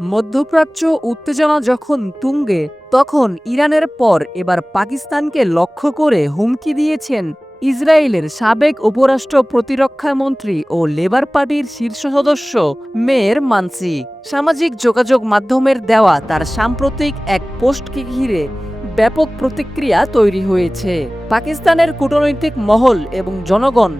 মধ্যপ্রাচ্য উত্তেজনা যখন তুঙ্গে, তখন ইরানের পর এবার পাকিস্তানকে লক্ষ্য করে হুমকি দিয়েছেন ইসরায়েলের সাবেক উপরাষ্ট্র প্রতিরক্ষা মন্ত্রী ও লেবার পার্টির শীর্ষ সদস্য মেয়ের মানসি। সামাজিক যোগাযোগ মাধ্যমের দেওয়া তার সাম্প্রতিক এক পোস্টকে ঘিরে ব্যাপক প্রতিক্রিয়া তৈরি হয়েছে। পাকিস্তানের কূটনৈতিক মহল এবং জনগণ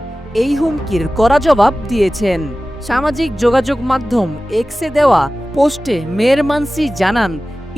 এই হুমকির কড়া জবাব দিয়েছেন। সামাজিক যোগাযোগ মাধ্যম এক্সে দেওয়া পোস্টে মেয়ের মানসি জানান,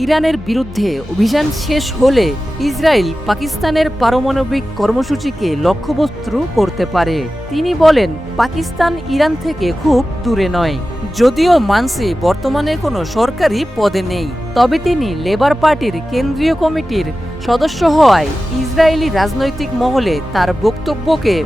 ইরানের বিরুদ্ধে অভিযান শেষ হলে ইসরায়েল পাকিস্তানের পারমাণবিক কর্মসূচিকে লক্ষ্যবস্তু করতে পারে। তিনি বলেন, পাকিস্তান ইরান থেকে খুব দূরে নয়। যদিও মানসি বর্তমানে কোনো সরকারি পদে নেই, তবে তিনি লেবার পার্টির কেন্দ্রীয় কমিটির সদস্য হওয়ায় ইসরায়েলি রাজনৈতিক মহলে তার বক্তব্যকে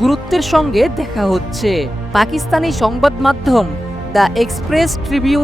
গুরুত্বের সঙ্গে দেখা হচ্ছে। পাকিস্তানি সংবাদ মাধ্যম দ্য এক্সপ্রেস ট্রিবিউন